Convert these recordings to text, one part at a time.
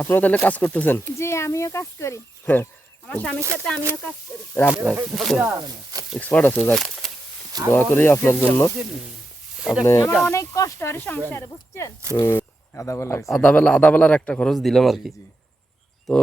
আপনারা তাহলে কাজ করতেছেন? জি আমিও কাজ করি। হ্যাঁ। আমার স্বামীর সাথে আমিও কাজ করি। এক্সপার্ট আছে যাক। দোয়া করি আপনার জন্য। আপনি অনেক কষ্ট আর সংসারে বুঝছেন? একটা খরচ দিলাম আর কি। তো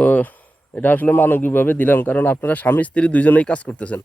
এটা আসলে মানবিকভাবে দিলাম কারণ আপনারা স্বামী স্ত্রী দুইজনেই কাজ করতেছেন।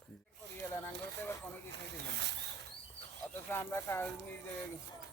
অথচ আমরা কাজ নিজে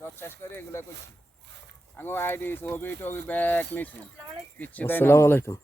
জব শেষ করে এগুলো করছি। আসসালামু আলাইকুম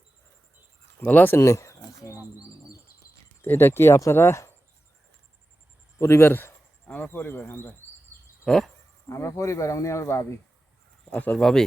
ভালো আছেন নি? এটা কি আপনারা? পরিবার? আমরা পরিবার আমরা। হ্যাঁ? আমরা পরিবার উনি আমার ভাবি। আপনার ভাবি?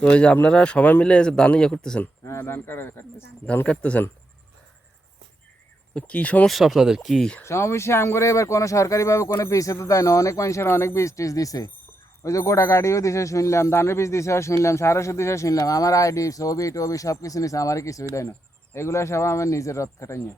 তো এই যে আপনারা সবাই মিলে ধান ইয়ে করতেছেন? হ্যাঁ ধান কাটা ধান কাটতেছেন? কি সমস্যা আপনাদের? কি? সমস্যা আম করে এবার কোনো সরকারিভাবে কোনো বীজ তো দেয় না। অনেক মানুষের অনেক বীজ টিজ দিছে। ওই যে গোটা গাড়িও দিছে শুনলাম ধানের বীজ দিছে শুনলাম সার ওষুধ দিছে শুনলাম আমার আইডি ছবি টবি সব কিছু নিছে আমার কিছুই দেয় না। এগুলো সব আমার নিজের রথ খাটাই নিয়ে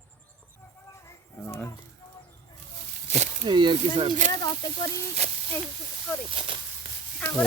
এই আর কি স্যার। নিজেরা রতে করি এই করি। আমরা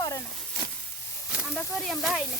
করে না। আমরা হাই না।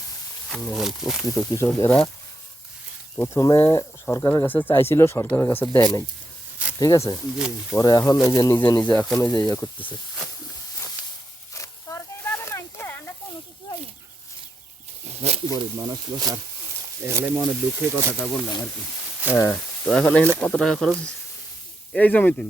প্রকৃত প্রথমে সরকারের কাছে চাইছিল সরকারের কাছে দেয় নাই। ঠিক আছে? পরে এখন এই যে নিজে নিজে এখন এই যে ইয়ে করতেছে। সরকারি ভাবে মানছে আমরা কোনো কিছু না গরিব মানুষ তো স্যার এগুলো মনের দুঃখে কথাটা বললাম আর কি। হ্যাঁ তো এখন এখানে কত টাকা খরচ হয়েছে? এই জমিতে?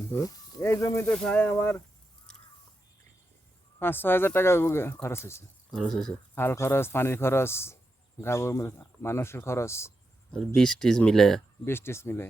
এই জমিতে প্রায় আমার পাঁচ ছ হাজার টাকা খরচ হয়েছে। খরচ হয়েছে? হাল খরচ পানির খরচ গাবর মানুষের খরচ। আর বীজ মিলে। বিশ টিস মিলে।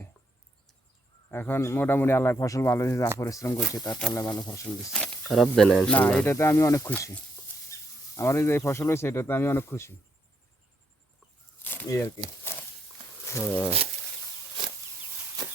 এখন মোটামুটি আল্লাহ ফসল ভালো দিয়েছে যা পরিশ্রম করছে তার আল্লাহ ভালো ফসল দিচ্ছে খারাপ দেয় না না এটাতে আমি অনেক খুশি। আমার এই যে ফসল হয়েছে এটাতে আমি অনেক খুশি। এই আর কি।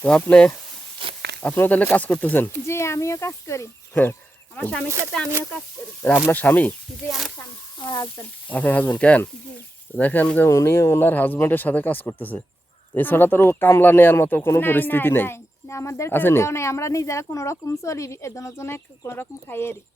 তো আপনি আপনারা তাহলে কাজ করতেছেন? জি আমিও কাজ করি। হ্যাঁ। আমার স্বামীর সাথে আমিও কাজ করি। আপনার স্বামী? জি আমার স্বামী আমার হাজবেন্ড আপনার হাজবেন্ড কেন? জি। দেখেন যে উনি ওনার হাজবেন্ডের সাথে কাজ করতেছে। এছাড়া তো আর কামলা নেওয়ার মতো কোনো পরিস্থিতি নাই, আমাদের আমরা নিজেরা কোনো রকম চলি এদনের জন্য কোনো রকম খাইয়ে দিই।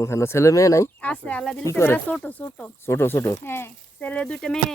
ওখানে ছেলে মেয়ে নাই? আছে আল্লাহ দিলে কি ছোট ছোট। ছোট ছোট? হ্যাঁ ছেলে দুইটা মেয়ে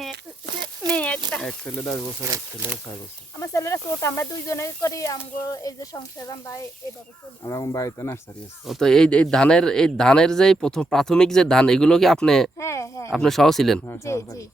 মেয়ে একটা। এক ছেলে দশ বছর এক ছেলে বছর। আমার ছেলেরা ছোট আমরা দুইজনে করি আমগো এই যে সংসার আমরা এইভাবে চলি। আমরা আমার বাড়িতে নার্সারি আছে। ও তো এই এই ধানের এই ধানের যে প্রথম প্রাথমিক যে ধান এগুলো কি আপনি হ্যাঁ হ্যাঁ। আপনি সহ ছিলেন? হ্যাঁ জি সহকারী। জি।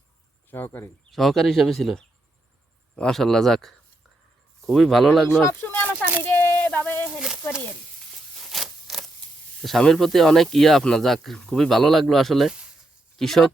সহকারী। সহকারী হিসেবে ছিল? মাশাল্লাহ যাক। খুবই ভালো লাগল। সবসময় আমার স্বামীরে ভাবে হেল্প করি আর। স্বামীর প্রতি অনেক ইয়া আপনার যাক খুবই ভালো লাগল আসলে। কৃষক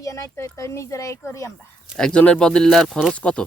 ইয়ে নাই তো তো নিজেরাই করি আমরা। একজনের বদিল্লার খরচ কত?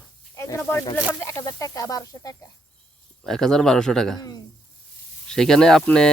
এক হাজার বারোশো টাকা। সেখানে আপনি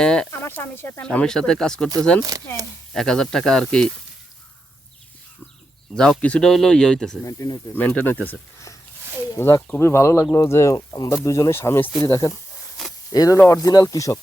স্বামীর সাথে আমি স্বামীর help সাথে করি। কাজ করতেছেন? হ্যাঁ। এক হাজার টাকা আর কি যাও কিছুটা হইলেও ইয়ে হইতেছে। মেনটেন হইতেছে। যাক খুবই ভালো লাগল যে আমরা দুজনে স্বামী স্ত্রী দেখেন। এই হলো অরিজিনাল কৃষক।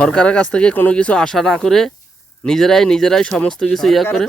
সরকারের কাছ থেকে কোনো কিছু আশা না করে নিজেরাই নিজেরাই সমস্ত কিছু ইয়া করে।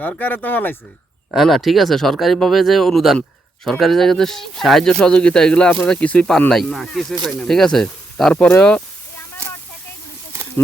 সরকারে তো ভালাইছে হ্যাঁ না ঠিক আছে সরকারিভাবে যে অনুদান সরকারি জায়গাতে সাহায্য সহযোগিতা এগুলো আপনারা কিছুই পান নাই। না কিছুই পাই না ঠিক আছে? তারপরেও।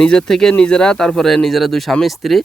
নিজের থেকে নিজেরা তারপরে নিজেরা দুই স্বামী স্ত্রী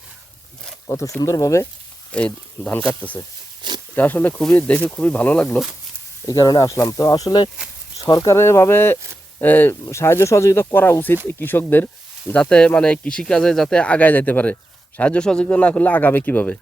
কত সুন্দরভাবে এই ধান কাটতেছে। এটা আসলে খুবই দেখে খুবই ভালো লাগল। এই কারণে আসলাম। তো আসলে সরকারের ভাবে সাহায্য সহযোগিতা করা উচিত কৃষকদের যাতে মানে কৃষিকাজে যাতে আগায় যেতে পারে। সাহায্য সহযোগিতা না করলে আগাবে কীভাবে?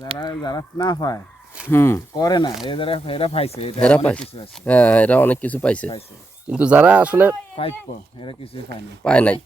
যারা যারা না পায় হুম। করে না এরা এরা পাইছে এরা কিছু হ্যাঁ এরা অনেক কিছু পাইছে। পাইছে। কিন্তু যারা আসলে পাইপ এরা কিছুই পায় না পায় নাই।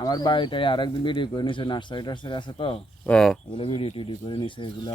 আমার বাড়িটাই আর একদিন ভিডিও করে নিছে নার্সারি টার্সারি আছে তো? হ্যাঁ। ওগুলো ভিডিও টিডিও করে নিছে এগুলো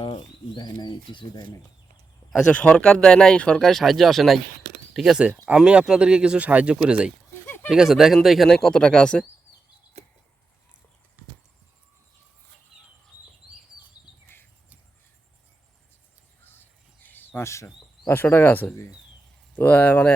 দেয় নাই কিছুই দেয় নাই। আচ্ছা সরকার দেয় নাই সরকারি সাহায্য আসে নাই? ঠিক আছে? আমি আপনাদেরকে কিছু সাহায্য করে যাই। ঠিক আছে? দেখেন তো এখানে কত টাকা আছে। পাঁচশো। পাঁচশো টাকা আছে? তো মানে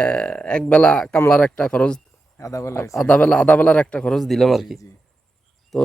এক বেলা কামলার একটা খরচ আদা বলা আধা বেলা আধা বেলার একটা খরচ দিলাম আর কি। তো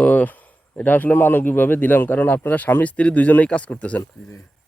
এটা আসলে মানবিকভাবে দিলাম কারণ আপনারা স্বামী স্ত্রী দুজনেই কাজ করতেছেন।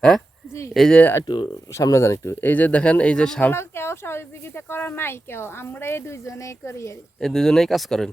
হ্যাঁ? এই যে একটু সামনে যান একটু। এই যে দেখেন এই যে এই দুজনেই কাজ করেন?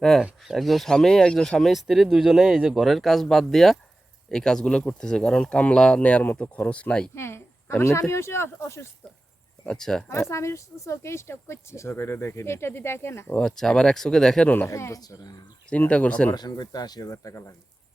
হ্যাঁ একজন স্বামী একজন স্বামী স্ত্রী দুজনে এই যে ঘরের কাজ বাদ দিয়া এই কাজগুলো করতেছে কারণ কামলা নেয়ার মতো খরচ নাই। হ্যাঁ এমনিতে- অসুস্থ। আচ্ছা। আমার স্বামীর চোখে স্টক করছে। এটা দেখে না। ও আচ্ছা আবার একশোকে দেখেনও না? এক বছর হ্যাঁ। চিন্তা করছেন?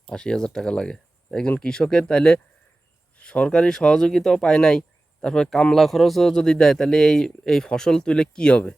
আশি হাজার টাকা লাগে। একজন কৃষকের তাহলে সরকারি সহযোগিতাও পায় নাই তারপরে কামলা খরচও যদি দেয় তাহলে এই এই ফসল তুলে কি হবে?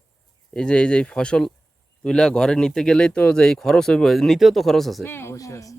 এই যে এই যে ফসল তুলে ঘরে নিতে গেলেই তো যে এই খরচ হইব নিতেও তো খরচ আছে। হ্যাঁ।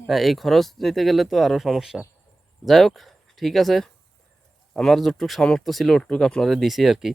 হ্যাঁ এই খরচ নিতে গেলে তো আরও সমস্যা। যাই হোক ঠিক আছে। আমার যতটুক সামর্থ্য ছিল ওটুক আপনারা দিছি আর কি।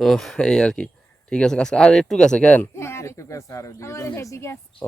তো এই আর কি। ঠিক আছে কাজ আর একটুক আছে কেন? হ্যাঁ একটু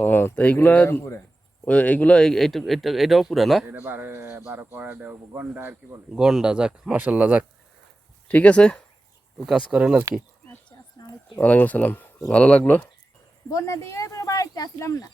ও তো এইগুলা এইগুলো এটাও পুরা না? গন্ডা আর কি বলে। গন্ডা যাক মাসাল্লাহ যাক। ঠিক আছে তো কাজ করেন আর কি। আচ্ছা আসসালামু আলাইকুম। ওয়ালাইকুম সালাম ভালো লাগল? বন্যা দিয়ে বাড়িতে আসলাম না।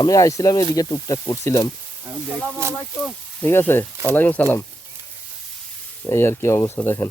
আমি আইছিলাম এদিকে টুকটাক করছিলাম। ঠিক আছে ওয়ালাইকুম সালাম। এই আর কি অবস্থা দেখেন।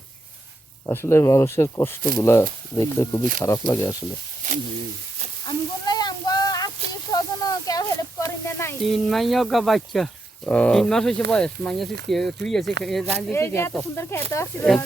আসলে মানুষের কষ্টগুলা দেখলে খুবই খারাপ লাগে আসলে। তিন মাইয়া গা বাচ্চা। তিন মাস হয়েছে বয়স মাইয়া তুই আছে এত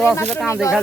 দেখা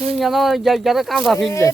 তুই জানো যারা ফিরলে।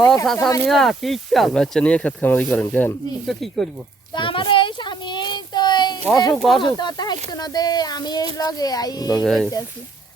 ও চাচা মিয়া কি বাচ্চা নিয়ে খেত খামারি করেন কেন? তো কি করব? আমার অসুখ, অসুখ। আমি এই লগে আই।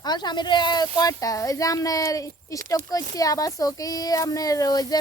আমার স্বামীর কয়টা? ওই যে আপনার স্টক করছে আবার চোখে আপনার ওই যে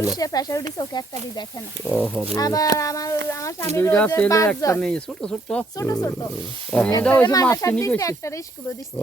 উঠছে উঠে চোখে একটা দিয়ে দেখে না। আবার আমার আমার স্বামীর দুইটা ছেলে একটা মেয়ে ছোট ছোট। ছোট ছোট। মেয়েটা হয়েছে একটা মাছ মাদ্রাসায় গেছে একটা স্কুলে দিচ্ছে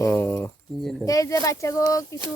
এই যে বাচ্চাগো কিছু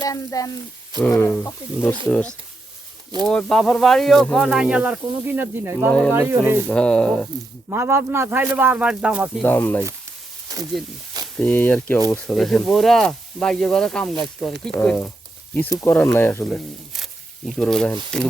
লেনদেন বুঝতে পারছি। ও বাপর বাড়িও কোন আইনালার কোনো কিনা দিন নাই না, বাড়িও হে। হ্যাঁ, মা বাপ না থাইলে বার বার দাম আছে। দাম নাই। এই যে তো এই আর কি অবস্থা দেখেন। বোরা বাইরে ঘরে কাম কাজ করে কি করি। কিছু করার নাই আসলে। কি করব দেখেন কিন্তু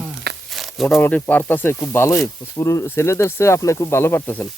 মোটামুটি পারতাছে খুব ভালোই। পুরো ছেলেদের চেয়ে আপনি খুব ভালো পারতেছেন।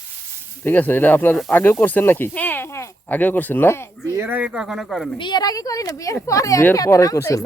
ঠিক আছে এটা আপনার আগেও করছেন নাকি? হ্যাঁ হ্যাঁ। আগেও করছেন না? হ্যাঁ, বিয়ের আগে কখনো করে নাই বিয়ের আগে করি না বিয়ের পরে বিয়ের পরে করছেন।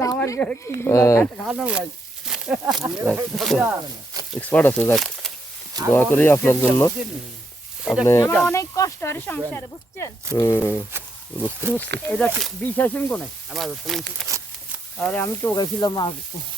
এক্সপার্ট আছে যাক। দোয়া করি আপনার জন্য। আপনি অনেক কষ্ট আর সংসারে বুঝছেন? হুম, বুঝতে পারছি। এটা বিশ্বাস কোনে? আরে আমি তো গাইছিলাম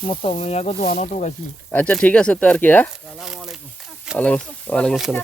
মতো মেয়াকে দোয়ানো তো গাইছি আচ্ছা ঠিক আছে তো আর কি হ্যাঁ? সালাম আলাইকুম। ওয়ালাইকুম ওয়ালাইকুম আসসালাম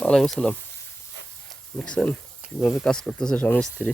ওয়ালাইকুম আসসালাম দেখছেন কীভাবে কাজ করতেছে স্বামী স্ত্রী।